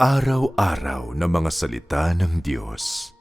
Araw-araw na mga salita ng Diyos.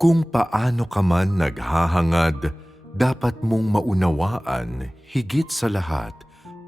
Kung paano ka man naghahangad, dapat mong maunawaan higit sa lahat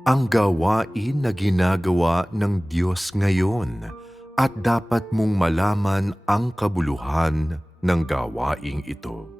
ang gawain na ginagawa ng Diyos ngayon at dapat mong malaman ang kabuluhan ng gawaing ito.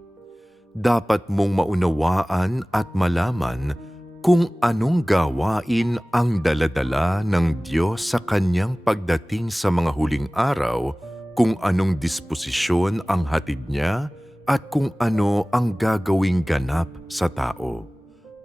Dapat mong maunawaan at malaman kung anong gawain ang daladala ng Diyos sa kanyang pagdating sa mga huling araw, kung anong disposisyon ang hatid niya at kung ano ang gagawing ganap sa tao.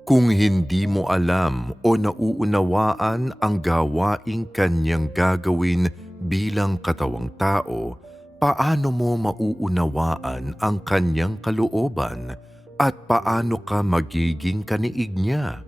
Kung hindi mo alam o nauunawaan ang gawaing kanyang gagawin bilang katawang tao, paano mo mauunawaan ang kanyang kalooban at paano ka magiging kaniig niya?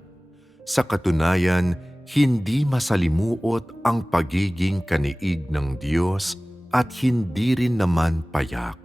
Sa katunayan, hindi masalimuot ang pagiging kaniig ng Diyos at hindi rin naman payak.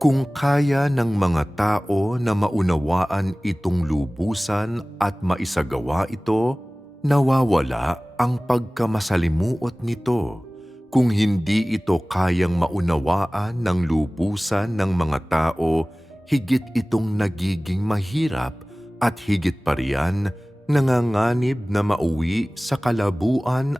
Kung kaya ng mga tao na maunawaan itong lubusan at maisagawa ito, nawawala ang pagkamasalimuot nito. Kung hindi ito kayang maunawaan ng lubusan ng mga tao, higit itong nagiging mahirap at higit pa riyan nanganganib na mauwi sa kalabuan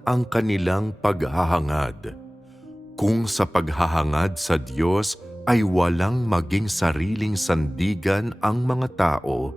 ang kanilang paghahangad. Kung sa paghahangad sa Diyos ay walang maging sariling sandigan ang mga tao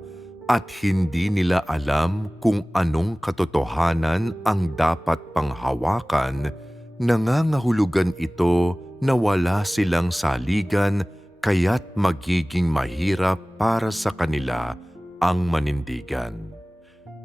at hindi nila alam kung anong katotohanan ang dapat panghawakan, nangangahulugan ito na wala silang saligan kaya't magiging mahirap para sa kanila ang manindigan.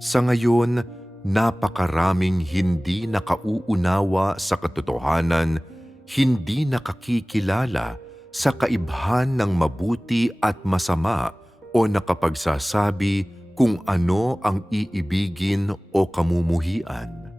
Sa ngayon, napakaraming hindi nakauunawa sa katotohanan, hindi nakakikilala sa kaibhan ng mabuti at masama o nakapagsasabi kung ano ang iibigin o kamumuhian.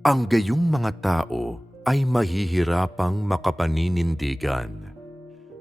Ang gayong mga tao ay mahihirapang makapaninindigan.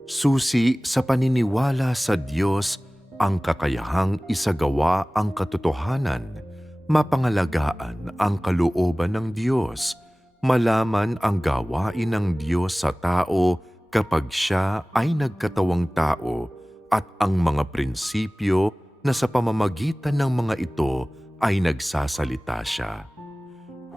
Susi sa paniniwala sa Diyos ang kakayahang isagawa ang katotohanan, mapangalagaan ang kalooban ng Diyos, malaman ang gawain ng Diyos sa tao kapag siya ay nagkatawang tao at ang mga prinsipyo na sa pamamagitan ng mga ito ay nagsasalita siya.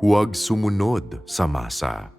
Huwag sumunod sa masa.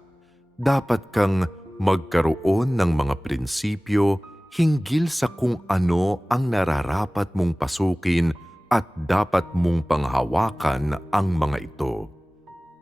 Dapat kang magkaroon ng mga prinsipyo hinggil sa kung ano ang nararapat mong pasukin at dapat mong panghawakan ang mga ito.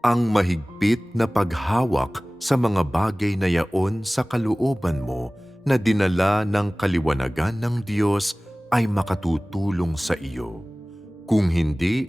Ang mahigpit na paghawak sa mga bagay na yaon sa kalooban mo na dinala ng kaliwanagan ng Diyos ay makatutulong sa iyo. Kung hindi,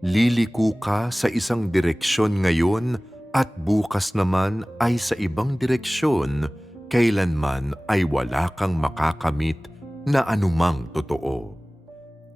liliko ka sa isang direksyon ngayon at bukas naman ay sa ibang direksyon kailanman ay wala kang makakamit na anumang totoo.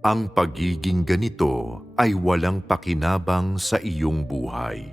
Ang pagiging ganito ay walang pakinabang sa iyong buhay.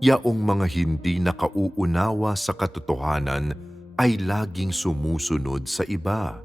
Yaong mga hindi nakauunawa sa katotohanan ay laging sumusunod sa iba.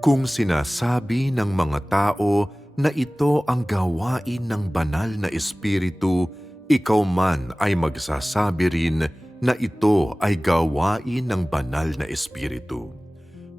Kung sinasabi ng mga tao na ito ang gawain ng banal na espiritu, ikaw man ay magsasabi rin na ito ay gawain ng banal na espiritu.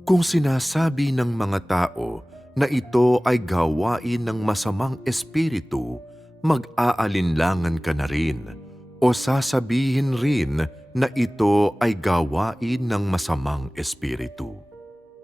Kung sinasabi ng mga tao na ito ay gawain ng masamang espiritu, mag-aalinlangan ka na rin o sasabihin rin na ito ay gawain ng masamang espiritu.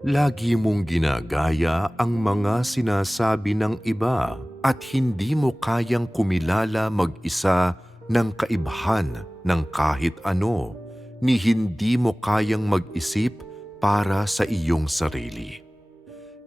Lagi mong ginagaya ang mga sinasabi ng iba at hindi mo kayang kumilala mag-isa ng kaibhan ng kahit ano, ni hindi mo kayang mag-isip para sa iyong sarili.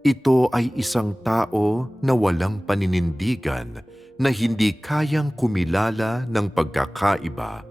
Ito ay isang tao na walang paninindigan na hindi kayang kumilala ng pagkakaiba.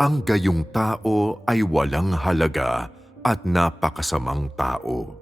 Ang gayong tao ay walang halaga at napakasamang tao.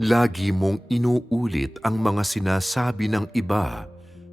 Lagi mong inuulit ang mga sinasabi ng iba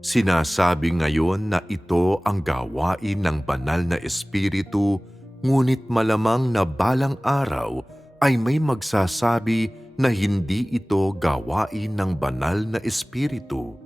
Sinasabi ngayon na ito ang gawain ng banal na espiritu, ngunit malamang na balang araw ay may magsasabi na hindi ito gawain ng banal na espiritu.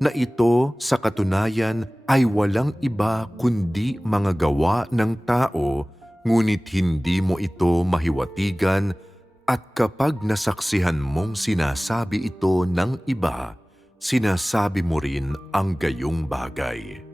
na ito sa katunayan ay walang iba kundi mga gawa ng tao, ngunit hindi mo ito mahiwatigan at kapag nasaksihan mong sinasabi ito ng iba, sinasabi mo rin ang gayong bagay.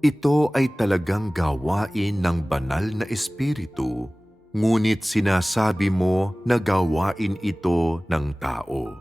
Ito ay talagang gawain ng banal na espiritu, ngunit sinasabi mo na gawain ito ng tao.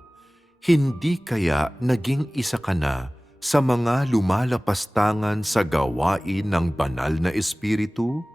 Hindi kaya naging isa ka na sa mga lumalapastangan sa gawain ng banal na espiritu?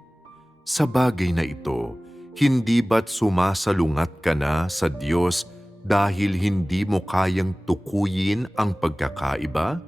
Sa bagay na ito, hindi ba't sumasalungat ka na sa Diyos dahil hindi mo kayang tukuyin ang pagkakaiba?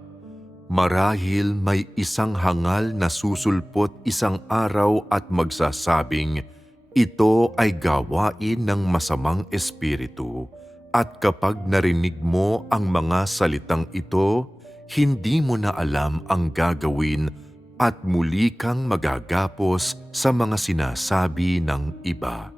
Marahil may isang hangal na susulpot isang araw at magsasabing, ito ay gawain ng masamang espiritu at kapag narinig mo ang mga salitang ito, hindi mo na alam ang gagawin at muli kang magagapos sa mga sinasabi ng iba.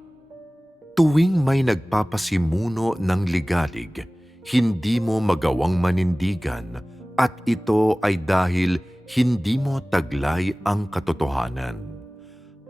Tuwing may nagpapasimuno ng ligalig, hindi mo magawang manindigan at ito ay dahil hindi mo taglay ang katotohanan.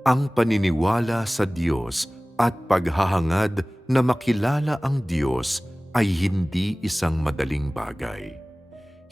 Ang paniniwala sa Diyos at paghahangad na makilala ang Diyos ay hindi isang madaling bagay.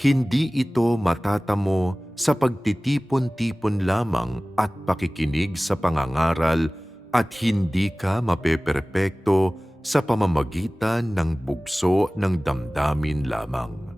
Hindi ito matatamo sa pagtitipon-tipon lamang at pakikinig sa pangangaral at hindi ka mapeperpekto sa pamamagitan ng bugso ng damdamin lamang.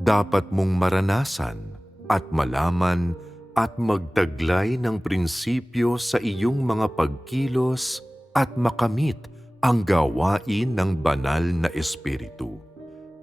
Dapat mong maranasan at malaman at magtaglay ng prinsipyo sa iyong mga pagkilos at makamit ang gawain ng banal na espiritu.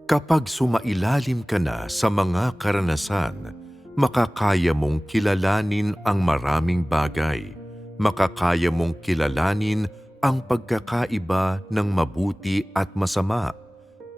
Kapag sumailalim ka na sa mga karanasan, makakaya mong kilalanin ang maraming bagay. Makakaya mong kilalanin ang pagkakaiba ng mabuti at masama,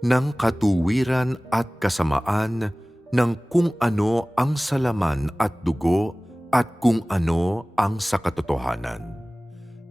ng katuwiran at kasamaan, ng kung ano ang salaman at dugo at kung ano ang sa katotohanan.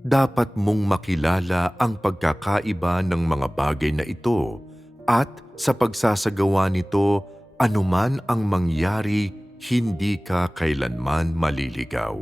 Dapat mong makilala ang pagkakaiba ng mga bagay na ito at sa pagsasagawa nito, anuman ang mangyari, hindi ka kailanman maliligaw.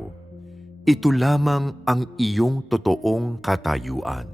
Ito lamang ang iyong totoong katayuan.